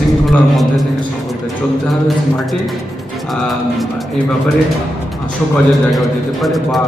শৃঙ্খলার মধ্যে থেকে সকলকে চলতে হবে মাটি এই ব্যাপারে শোকজের জায়গাও দিতে পারে বা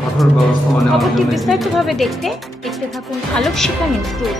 কঠোর ব্যবস্থা নেওয়ার খবরটি জন্য বিস্তারিতভাবে দেখতে দেখতে থাকুন আলোক নিউজ গ্রুপ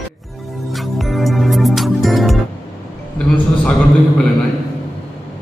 দেখুন শুধু সাগর সাগরদিঘি পেলে নয়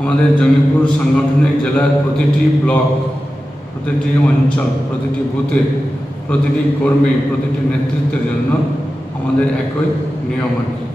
আমাদের জঙ্গিপুর সাংগঠনিক জেলার প্রতিটি ব্লক প্রতিটি অঞ্চল প্রতিটি বুথে প্রতিটি কর্মী প্রতিটি নেতৃত্বের জন্য আমাদের একই নিয়ম আর কি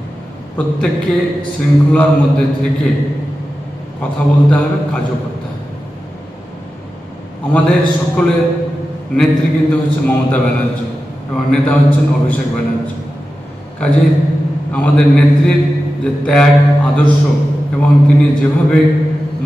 প্রত্যেককে শৃঙ্খলার মধ্যে থেকে কথা বলতে হবে, কাজও করতে হবে। আমাদের সকলের নেত্রী কিন্তু হচ্ছে মমতা ব্যানার্জি এবং নেতা হচ্ছেন অভিষেক ব্যানার্জি। কাজে আমাদের নেত্রীর যে ত্যাগ, আদর্শ এবং তিনি যেভাবে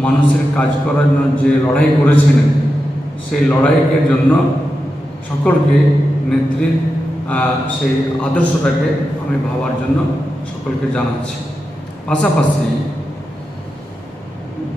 মানুষের কাজ করার জন্য যে লড়াই করেছিলেন সেই লড়াইয়ের জন্য সকলকে নেত্রীর সেই আদর্শটাকে আমি ভাবার জন্য সকলকে জানাচ্ছি। পাশাপাশি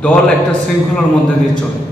দল একটা শৃঙ্খলার মধ্যে দিয়ে চলে,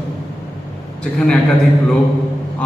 যেখানে একাধিক লোক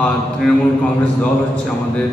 আর তৃণমূল কংগ্রেস দল হচ্ছে আমাদের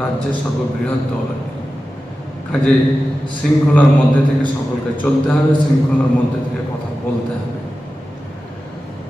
রাজ্যের সর্ববৃহৎ দল কাজে শৃঙ্খলার মধ্যে থেকে সকলকে চলতে হবে, শৃঙ্খলার মধ্যে থেকে কথা বলতে হবে।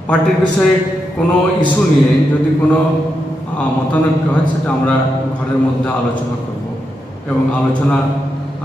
পার্টির বিষয়ে কোনো ইস্যু নিয়ে যদি কোনো মতানৈক্য হয়, সেটা আমরা ঘরের মধ্যে আলোচনা করব এবং আলোচনা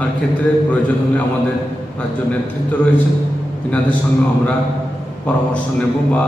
আর ক্ষেত্রে প্রয়োজন হলে আমাদের রাজ্য নেতৃত্ব রয়েছে। তিনাদের সঙ্গে আমরা পরামর্শ নেব বা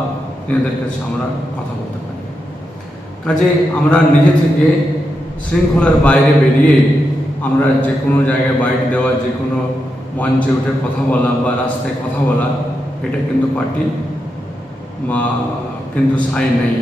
তিনাদের কাছে আমরা কথা বলতে পারি। কাজে আমরা নিজে থেকে শৃঙ্খলার বাইরে বেরিয়ে আমরা যে কোনো জায়গায় বাইট দেওয়া, যে কোনো মঞ্চে উঠে কথা বলা বা রাস্তায় কথা বলা, এটা কিন্তু পার্টি কিন্তু সাই নেই।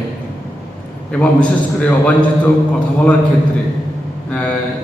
এবং বিশেষ করে অবাঞ্ছিত কথা বলার ক্ষেত্রে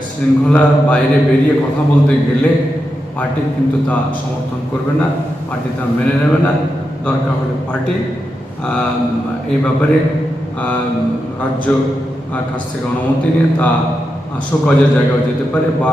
শৃঙ্খলার বাইরে বেরিয়ে কথা বলতে গেলে পার্টি কিন্তু তা সমর্থন করবে না, পার্টি তা মেনে নেবে না। দরকার হলে পার্টি এই ব্যাপারে রাজ্য কাছ থেকে অনুমতি নিয়ে তা শোকজের জায়গায় যেতে পারে বা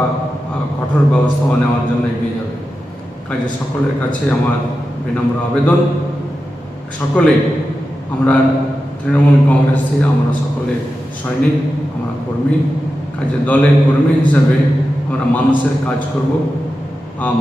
কঠোর ব্যবস্থাও নেওয়ার জন্য এগিয়ে যাবে। কাজে সকলের কাছে আমার বিনম্র আবেদন। সকলে, আমরা তৃণমূল কংগ্রেসে আমরা সকলে সৈনিক, আমরা কর্মী কাজে দলের কর্মী হিসাবে আমরা মানুষের কাজ করব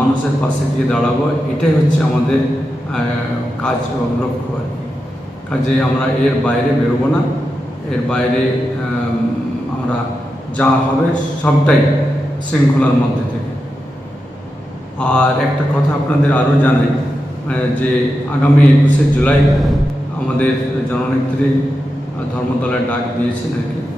মানুষের পাশে গিয়ে দাঁড়াবো, এটাই হচ্ছে আমাদের কাজ লক্ষ্য আর কি। কাজে আমরা এর বাইরে বেরোবো না, এর বাইরে আমরা যা হবে সবটাই শৃঙ্খলার মধ্যে থেকে। আর একটা কথা আপনাদের আরও জানাই যে আগামী একুশে জুলাই আমাদের জননেত্রী ধর্মতলায় ডাক দিয়েছেন আর কি।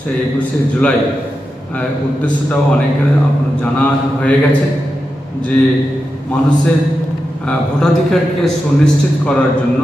সেই একুশে জুলাই উদ্দেশ্যটাও অনেকের আপনার জানা হয়ে গেছে যে মানুষের ভোটাধিকারকে সুনিশ্চিত করার জন্য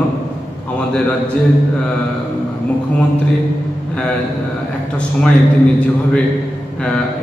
আমাদের রাজ্যের মুখ্যমন্ত্রী একটা সময় তিনি যেভাবে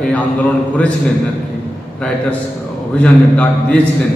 এই আন্দোলন করেছিলেন আর কি, রাইটার্স অভিযানের ডাক দিয়েছিলেন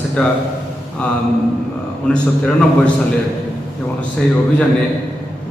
সেটা উনিশশো তিরানব্বই সালে আর কি, এবং সেই অভিযানে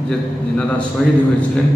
যে যেনারা শহীদ হয়েছিলেন,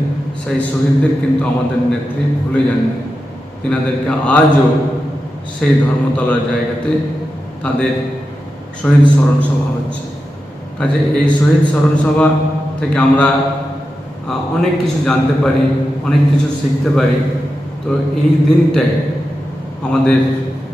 সেই শহীদদের কিন্তু আমাদের নেত্রী ভুলে যাননি। তিনাদেরকে আজও সেই ধর্মতলার জায়গাতে তাদের শহীদ স্মরণ সভা হচ্ছে। কাজে এই শহীদ স্মরণ সভা থেকে আমরা অনেক কিছু জানতে পারি, অনেক কিছু শিখতে পারি। তো এই দিনটায় আমাদের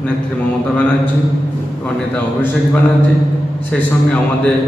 নেত্রী মমতা ব্যানার্জি এবং নেতা অভিষেক ব্যানার্জি সেই সঙ্গে আমাদের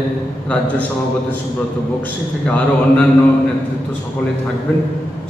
রাজ্য সভাপতি সুব্রত বক্সি থেকে আরও অন্যান্য নেতৃত্ব সকলে থাকবেন।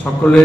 সকলে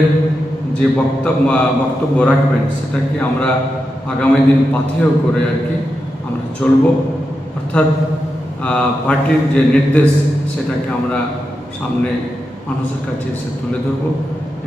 যে বক্তব্য বক্তব্য রাখবেন, সেটাকে আমরা আগামী দিন পাথেয় করে আর কি আমরা চলব। অর্থাৎ পার্টির যে নির্দেশ, সেটাকে আমরা সামনে মানুষের কাছে এসে তুলে ধরব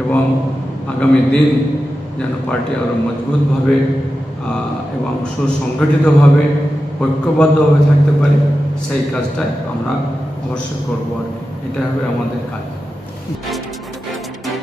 এবং আগামী দিন যেন পার্টি আরও মজবুতভাবে এবং সুসংগঠিতভাবে ঐক্যবদ্ধভাবে থাকতে পারি, সেই কাজটাই আমরা অবশ্যই করব। আর এটা হবে আমাদের কাজ।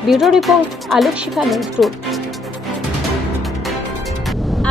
Bureau report, Alok Shikha group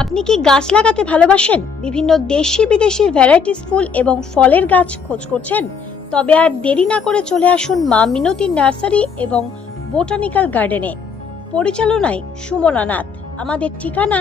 আপনি কি গাছ লাগাতে ভালোবাসেন? বিভিন্ন দেশি বিদেশি ভ্যারাইটিস ফুল এবং ফলের গাছ খোঁজ করছেন? তবে আর দেরি না করে চলে আসুন মা মিনতি নার্সারি এবং বোটানিক্যাল গার্ডেনে। পরিচালনায় সুমনা নাথ। আমাদের ঠিকানা